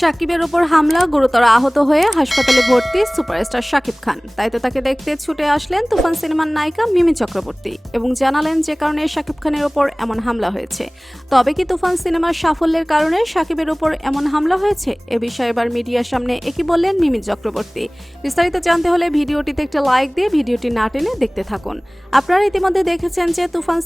সাকিবের ওপর হামলা, গুরুতর আহত হয়ে হাসপাতালে ভর্তি সুপারস্টার শাকিব খান। তাই তো তাকে দেখতে ছুটে আসলেন তুফান সিনেমার নায়িকা মিমি চক্রবর্তী এবং জানালেন যে কারণে শাকিব খানের ওপর এমন হামলা হয়েছে। তবে কি তুফান সিনেমার সাফল্যের কারণে শাকিবের ওপর এমন হামলা হয়েছে? এ বিষয়ে এবার মিডিয়ার সামনে একই বললেন মিমি চক্রবর্তী। বিস্তারিত জানতে হলে ভিডিওটিতে একটা লাইক দিয়ে ভিডিওটি না টেনে দেখতে থাকুন। আপনারা ইতিমধ্যে দেখেছেন যে তুফান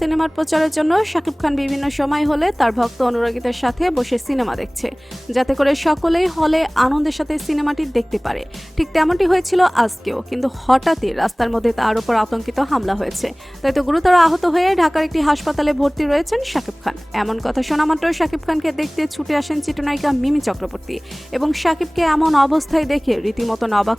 সিনেমার প্রচারের জন্য শাকিব খান বিভিন্ন সময় হলে তার ভক্ত অনুরাগীদের সাথে বসে সিনেমা দেখছে। যাতে করে সকলেই হলে আনন্দের সাথে সিনেমাটি দেখতে পারে। ঠিক তেমনটি হয়েছিল আজকেও, কিন্তু হঠাৎই রাস্তার মধ্যে তার উপর আতঙ্কিত হামলা হয়েছে। তাই তো গুরুতর আহত হয়ে ঢাকার একটি হাসপাতালে ভর্তি রয়েছেন শাকিব খান। এমন কথা শোনা মাত্র শাকিব খানকে দেখতে ছুটে আসেন চিত্রনায়িকা মিমি চক্রবর্তী এবং শাকিবকে এমন অবস্থায় দেখে রীতিমতো অবাক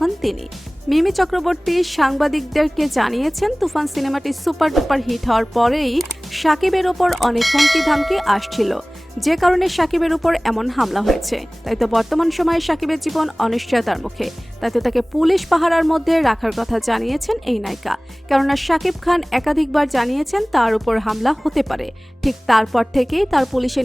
হন তিনি। মিমি চক্রবর্তী সাংবাদিকদেরকে জানিয়েছেন, তুফান সিনেমাটি সুপার ডুপার হিট হওয়ার পরেই সাকিবের ওপর অনেক হুমকি ধামকি আসছিল। যে কারণে সাকিবের উপর এমন হামলা হয়েছে। তাই তো বর্তমান সময়ে সাকিবের জীবন অনিশ্চয়তার মুখে। তাই তো তাকে পুলিশ পাহারার মধ্যে রাখার কথা জানিয়েছেন এই নায়িকা। কেননা সাকিব খান একাধিকবার জানিয়েছেন তার উপর হামলা হতে পারে। ঠিক তারপর থেকেই তার পুলিশের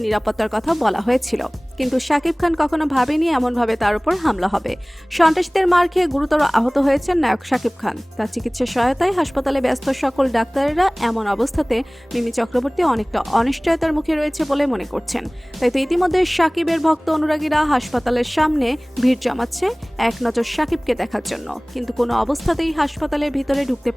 নিরাপত্তার কথা বলা হয়েছিল। কিন্তু শাকিব খান কখনো ভাবেনি এমনভাবে তার উপর হামলা হবে। সন্ত্রাসীদের মার খেয়ে গুরুতর আহত হয়েছেন নায়ক শাকিব খান। তার চিকিৎসা সহায়তায় হাসপাতালে ব্যস্ত সকল ডাক্তারেরা এমন অবস্থাতে মিমি চক্রবর্তী অনেকটা অনিশ্চয়তার মুখে রয়েছে বলে মনে করছেন। তাই তো ইতিমধ্যে শাকিবের ভক্ত অনুরাগীরা হাসপাতালের সামনে ভিড় জমাচ্ছে এক নজর শাকিবকে দেখার জন্য। কিন্তু কোনো অবস্থাতেই হাসপাতালের ভিতরে ঢুকতে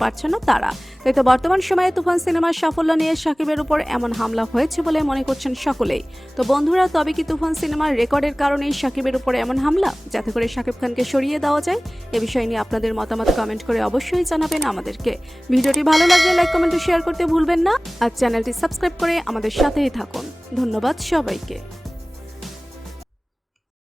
পারছে না তারা। তাই তো বর্তমান সময়ে তুফান সিনেমার সাফল্য নিয়ে শাকিবের উপর এমন হামলা হয়েছে বলে মনে করছেন সকলেই। তো বন্ধুরা, তবে কি তুফান সিনেমার রেকর্ডের কারণেই সাকিবের উপরে এমন হামলা, যাতে করে সাকিব খানকে সরিয়ে দেওয়া যায়। এ বিষয় নিয়ে আপনাদের মতামত কমেন্ট করে অবশ্যই জানাবেন আমাদেরকে। ভিডিওটি ভালো লাগলে লাইক কমেন্ট শেয়ার করতে ভুলবেন না। আর চ্যানেলটি সাবস্ক্রাইব করে আমাদের সাথেই থাকুন। ধন্যবাদ সবাইকে।